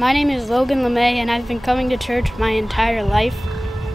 My name is Logan LeMay, and I've been coming to church my entire life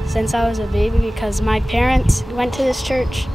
since I was a baby because my parents went to this church,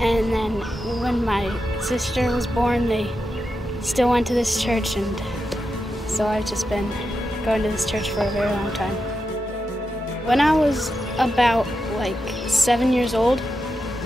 and then when my sister was born, they still went to this church, and so I've just been going to this church for a very long time. When I was about like seven years old,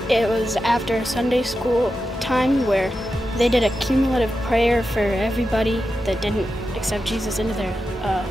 it was after Sunday school time where they did a cumulative prayer for everybody that didn't accept Jesus into their uh,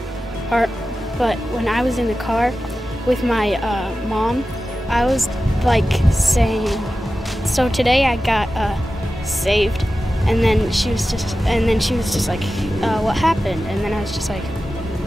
heart. But when I was in the car with my uh, mom, I was like saying, "So today I got uh, saved," and then she was just, and then she was just like, uh, "What happened?" And then I was just like,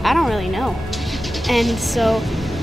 "I don't really know." And so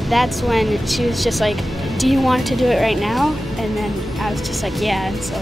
that's when she was just like, "Do you want to do it right now?" And then I was just like, "Yeah." And so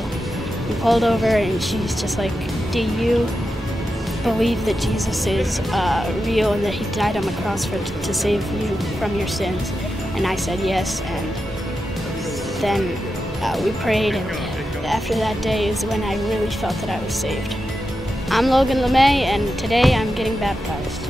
pulled over, and she's just like, "Do you believe that Jesus is uh, real and that He died on the cross for to save you from your sins?" And I said yes, and then uh, we prayed, and after that day is when I really felt that I was saved. I'm Logan LeMay, and today I'm getting baptized.